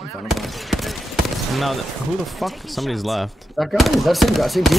I'm fine, I'm. No, who the fuck? Somebody's left. That guy? Is that same guy? Same team?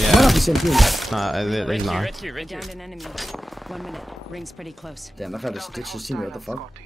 Yeah. Might not be same team. Nah, they- Right here, not. right here, right here. Downed an enemy. One minute. Rings pretty close. Damn, that guy just ditched his teammate. What the fuck?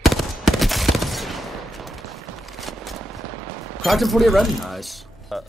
Cracked him 48 red. Nice. Uh,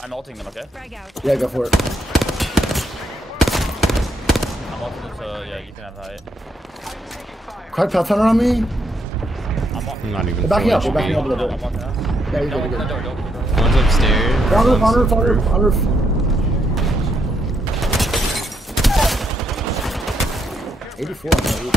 I'm ulting them, okay? Yeah, go for it. I'm ulting them, so yeah, you can have height. Cracked Pathfinder on me. I'm ul- I'm not even. We're backing up, we're backing up a I'm little bit. walking out. Yeah, you're Don't good, the you're door, good. don't open the door. One's upstairs. On roof, on one's roof, on roof, on roof. Eighty-four on the roof.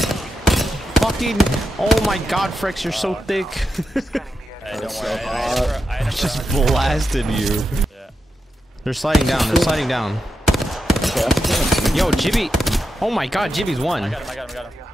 Fucking. Oh my god, Frex, you're so thick. Hey, don't so worry. I- I hot. never- I never- Just blasted you. Yeah. They're sliding down. They're sliding down. Okay, that's the thing. Yo, Gibby. Oh my god, Gibby's I won. got him, I got him, I got him.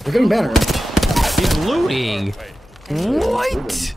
They're getting better. He's looting. Wait. What?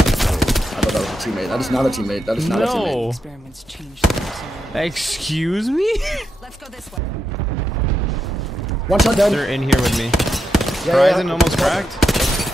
I thought that was a teammate. That is not a teammate. That is not a teammate. No. Experiments change. Excuse me? Let's go this way. One shot dead. They're in here with me. Yeah, Horizon yeah. almost cracked.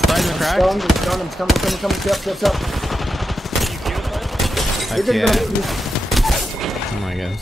Horizon Down, cracked. down, it's coming, it's coming, coming, step, step, step. You cute, bud? I You're good, you're can't. good. Oh my god.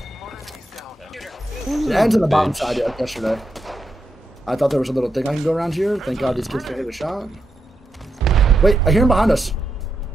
The ends on the bottom Bitch. side yeah, yesterday. I thought there was a little thing I can go around here. Thank God these kids can hit a shot. Wait, I hear him behind us.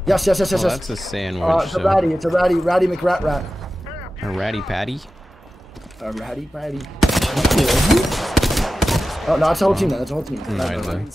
Yes, yes, yes, yes, Oh, yes. that's a sandwich. Uh, it's a so- ratty. It's a ratty. Ratty McRat rat. A ratty patty. A ratty patty. Oh no, it's the whole team. Then. That's the whole team. No, mind.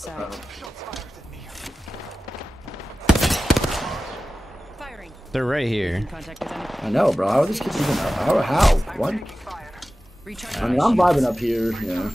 They're right here. Contact with enemy. I know, bro. How are these kids even? How? How? What? I mean, I'm vibing up here. Yeah.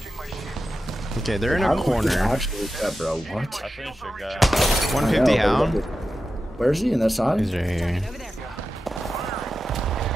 Okay, they're in a corner. Actually, yeah, bro. What? I finished your guy. 150 I hound. Where is he? In that side? He's right here. Over there.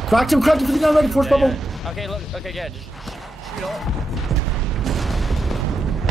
Cracked him. Cracked him. 59 ready. Force Yeah, bubble. yeah. Okay, look, okay, yeah, just shoot all.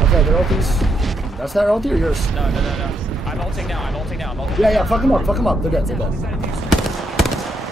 Okay, they're ultis. That's their ulti or yours? No, no, no, no. I'm ulting now, I'm ulting now, I'm ulting Yeah, yeah. Fuck him up. Fuck him up. They're dead. They're dead. We've got a boost.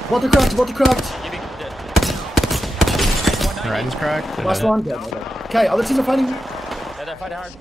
What the cracked? What the cracked? Give me cracked. Last one. Dead. Okay, other teams are fighting. Yeah, hard.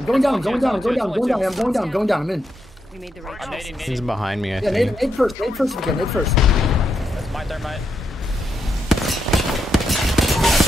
I'm going down. I'm going down. I'm going down. I'm going down. I'm going down. I'm going down. I'm in. We made the right I'm choice. He's behind me, I Yeah, nade, think. nade first. Nade first if you can. Nade first. That's my thermite.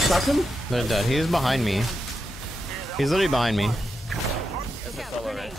Cracked him. They're dead. He's behind me. He's literally behind me. It's a solo race.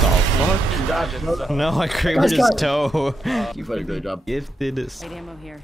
Fuck? No, I cravered his guy. toe. You played a great job. Gifted. Light ammo here.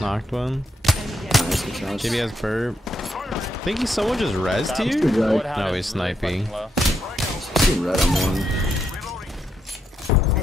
Knocked one. Enemy down. Nice, good shots. Maybe has burp. I think he's someone just res to you? Good Wood job. hound No, he's sniping. fucking red on one.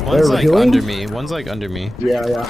One's like healing? under me. One's like under me. Yeah, yeah.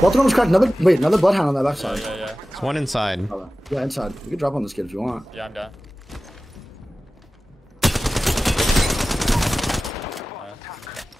Both of them was cracked. Another. Wait, another bloodhound on that Yeah, backside. yeah, yeah. There's one inside. Yeah, inside. You can drop on this kid if you want. Yeah, I'm done.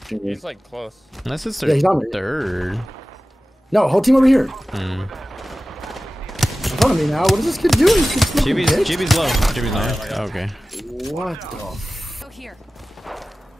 He's like close. Unless it's Yeah, their he's on me. third. No, whole team over here. Hmm. In front of me now. What is this kid doing? This kid's Gibby's. Gibby's low. Gibby's low. God. Okay. What the? f- Go here.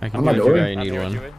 I can I'm get not if you doing- guys Happy need one. you, Wade?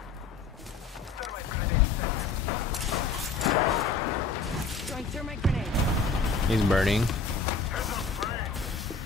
Throwing thermite grenade. He's burning.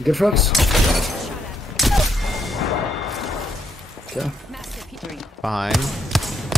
Good trucks. Shot Okay. at. Massive heat. Three. Behind.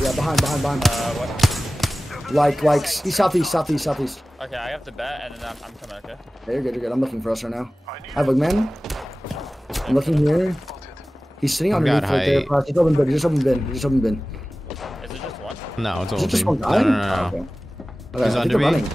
Yeah, behind, behind, behind. Uh, what? Like, like, east, southeast, southeast, southeast. Okay, I have to bet, and then I'm, I'm coming, okay? Yeah, you're good, you're good. I'm looking for us right now. I have a man. I'm looking here. He's sitting I've underneath got right there. height. Cross. Just open bin. Just open bin. Just open bin. Is it just one? No, it's a Is it just one guy? no, no, no. Oh, okay. Okay, He's I under me. running. No,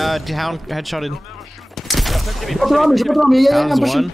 Uh, good. hound headshotted. Both are on me. Both are on me. Yeah, yeah, I'm pushing. one.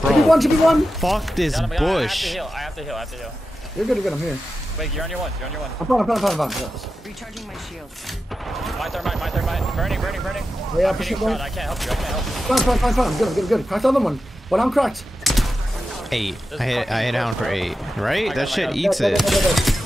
Should be Bro, one. Should be one. fuck this Got him, I got him. I have to bush. heal, I have to heal, I have to heal. You're good. You're good. I'm here. Wait, you're on your one, you're on your one. I'm fine. I'm fine. I'm fine. I'm fine. Yes. Recharging my shields. My thermite, my thermite. Burning, burning, burning. Oh, Yeah, I'm push getting it, shot, I can't help you, I can't help you. Fine, fine, fine, fine. I'm good. I'm good. I'm good. Cracked the other one. One arm cracked. Eight. I hit, I hit hound for eight. Right? That shit eats Yeah, yeah, it.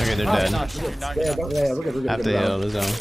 Okay, they're ah, dead. Knock, shoot, knock, Yeah, yeah, yeah, yeah, we're good. We're good. At we're the hill, the zone.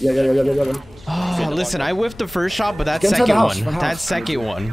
Yeah, yeah, yeah, yeah, yeah, yeah. Oh, listen, I whiffed the first shot, but that Get inside the second one. That second one.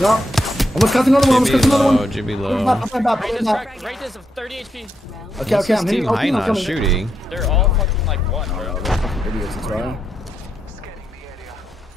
No. Almost cracked another one. Almost Gibby another low, one. Gibby Back, low. back, back, back, Rate this, back. crack, rate this of 30 HP. Okay, okay, I'm team hitting. Oh, high I'm not coming. shooting? They're all fucking like one, bro. Fucking idiots, that's why.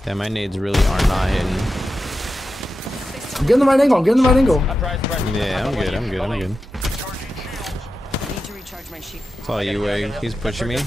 Damn, my nades really are not hitting. I'm getting the right angle. I'm getting the right angle. I'm prize, I'm prize. Yeah, I'm good. I'm good. I'm good. Need to recharge my shield. It's all you, Wig. He's pushing me.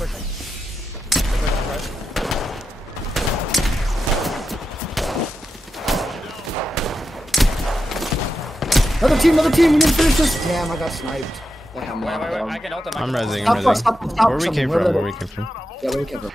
Another team, another team. We need to finish this. Damn, I got sniped. Damn, Wait, wait, wait. I wow. can ult him. I I'm can rezzing. I'm Stop, stop, rezzing. stop Where we came Where from? Where we came from? Yeah, where we came from.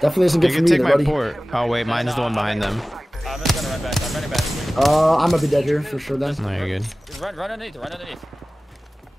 Definitely isn't You good for can take either, my buddy. port. Oh wait, mine's the one behind them. I'm just gonna run back. I'm running back. Uh, I'm gonna be dead here for sure then. No, you're good. Just run, run underneath. Run underneath.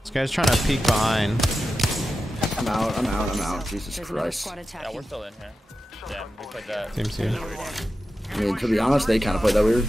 This guy's trying to peek behind. I'm out, I'm out, I'm out. Jesus There's Christ. Yeah, we're still in here. Damn, we played that. Seems here. I mean, to be honest, they kind of played that weird.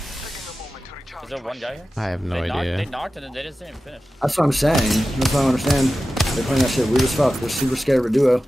Is there one guy here? I have no they Knocked, they knocked and then they didn't see him finish. That's what I'm saying. That's what I understand. They're playing that shit weird as fuck. They're super scared of a duo.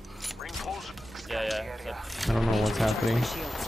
Yeah, yeah. I don't know what's happening.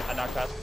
I knocked past.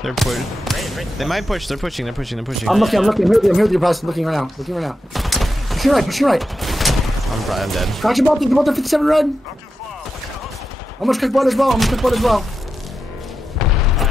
They're pushing. Great, great. They might push. They're pushing. They're pushing. They're pushing. I'm I'm, looking, I'm looking. I'm here with you, I'm here with you, I'm looking right now. Looking right now. Push your right, push your right. probably I'm dead. Crouch your ball, the ball to 57 red. I'm gonna click blood as well. I'm gonna click blood as well.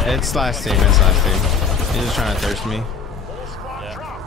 It's last team. It's last team. He's just trying to thirst me. Yeah.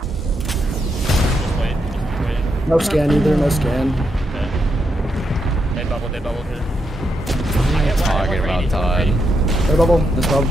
Just wait. Just wait. No scan either, no scan. Okay. They bubbled. They bubbled here. Oh, I hit one, I Talking hit about for 80, Todd. 80. Hey, bubble. This bubble.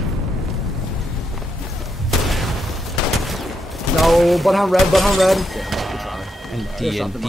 No, Bloodhound red, Bloodhound red. And There's D and something D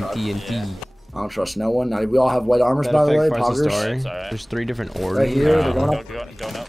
and D and D. I don't trust no one. Now, we all have white armors, That by the way. effect parts the Poggers. story. It's alright. There's three different orders. Right here, they're Wow. going Go, go, go, no.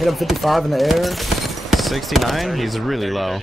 Hit him 55 in the air. 69. He's really low.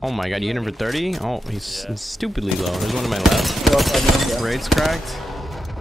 Oh my god, you hit him for 30? Oh, he's Yeah. stupidly low. There's one to my left. They're upside down, yeah. Raid's cracked.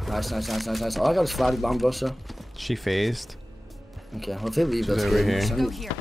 Nice, nice, nice, nice, nice. All I got is flatty bomb Bosa. She phased. Okay, well, if they leave, that's over good. here. Go here.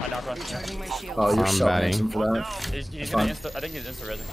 I knocked one. Recharging my shield. Oh, you're I'm so batting. handsome for that. He's, he's gonna fine. insta. I think he's insta resin.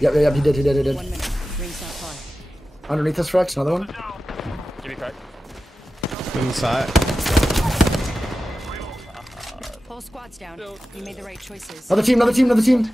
Yep, yep, yep, he did, he did, he did. One minute. Ring's not far. Underneath us, Frex, another one. Give me crack. Inside. Whole squad's down. You made the right choices. Another team, another team, another team.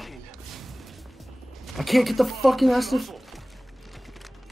I can't get the fucking Mastiff.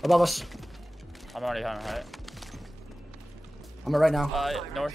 Above us. I'm already home, right? I'm at right now. Uh, north.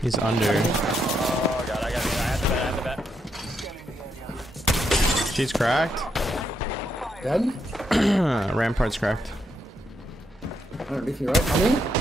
He's under. Oh god, I got. it. I have to bet. I have to bet. She's cracked. Dead. Rampart's cracked. Underneath me, right? On me.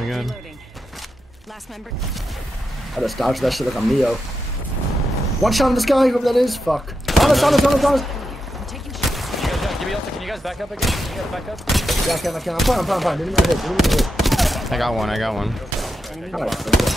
My god. Last member. I just dodged that shit like I'm Neo. One shot on this guy, whoever that is. Fuck. On us, on us, on us, on us. I'm taking shots. Can you guys, give me ulti. Can you guys back up again? Can you guys back up? Yeah, I can, I can. I'm fine, I'm fine, I'm fine. Didn't even hit, didn't even hit. I got one. I got one. Alright, we're good.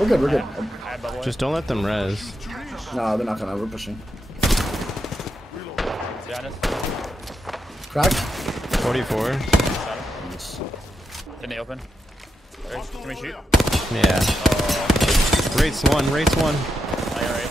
We're good, we're good. I have bubble. Just don't let them res. No, they're not gonna. We're pushing. be honest. Forty-four. Cracked. Shot him. Yes. Didn't open? Where- Can we shoot? Yeah. Rates one. Rates one. I.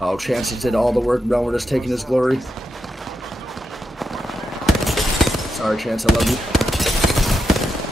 Oh, Chance did all the work, bro. We're just taking his glory. Sorry, Chance. I love you.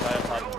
Right on top of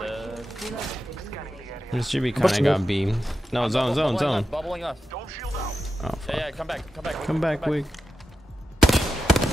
the. This should be kind of got it. beamed. No, zone, zone, Bubbling zone. left, Bubbling left. Oh, fuck. yeah, come back, come back. Come back, Wig.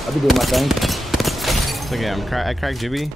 I'll be doing my thing. It's okay. I'm cra I cracked Gibby.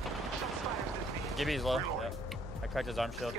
Gibby's low. Yeah. I cracked his arm shield.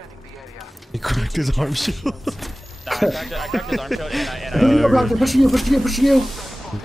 He cracked his arm shield. Nah, I cracked, it, I cracked his arm shield and I, and I Yo, bro, they're pushing you, pushing you, pushing you.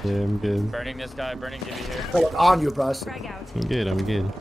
yeah, I'm good. burning this guy, burning Gibby here. Bro, like on you, bro. I'm good. I'm good.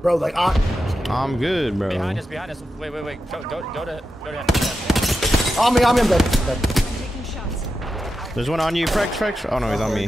Bro, like on. I'm good, bro. Behind us, behind us. Wait, wait, wait. Go, go, go to, go to him. On me, on me, I'm dead. dead. Taking shots. There's one on you, Frex, Frex. Oh no, he's on me.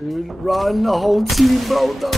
Dude, run the whole team, bro. No.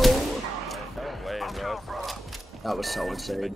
No way, bro. That was so insane.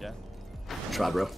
Try, bro.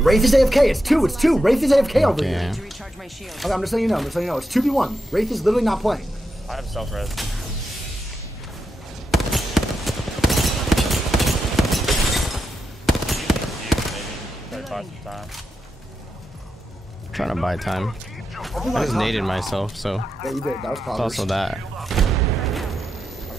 Wraith is AFK. It's two. It's two. Wraith is AFK over here. Yeah. To recharge my shield. Okay, I'm just letting you know. I'm just letting you know. It's 2v1. Wraith is literally not playing. I have self res. To buy some. Trying to buy time. I just naded myself, so Yeah, you did. That was it's probably. also that.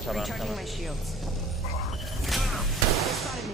Saban, Recharging my shields.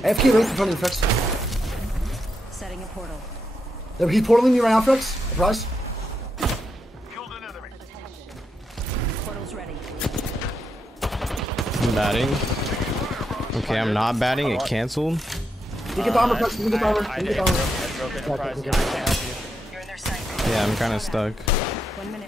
FK right in front of you, Frex. Setting a portal. They're he portaling me right now, Frex. Surprise. Killed I'm batting. Okay, I'm not batting. It canceled. You get the armor, Frex. You get the armor. You get the armor. Yeah, I'm kind of stuck.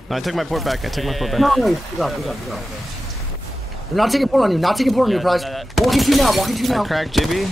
No, I took my port back. I took my port back. No, no, no, no, no, no good job. They're not taking point on you. Not taking point on you, Yeah, Price. no, that- Walking to you now. Walking to you now. I now. cracked Gibby.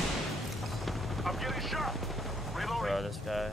Bro, this guy.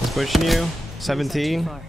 He's pushing you. 17. Far.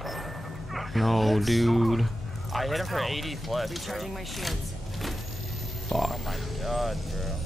No, dude. I hit him for 80 flesh. Bro. Recharging my shields. Fuck. Oh my god, bro.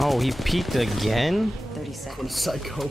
Oh, he peeked again? 30 What a seconds. psycho.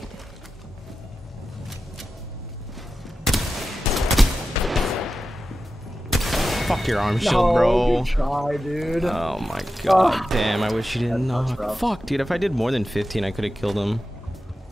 Fuck your arm shield, No, bro. Good try, dude. Oh my god. Ah. Damn, I wish you didn't That's knock. Fuck, dude. If I did more than 15, I could have killed him.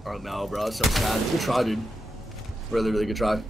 oh no, bro. It's so sad. Good try, dude. Really, really good try.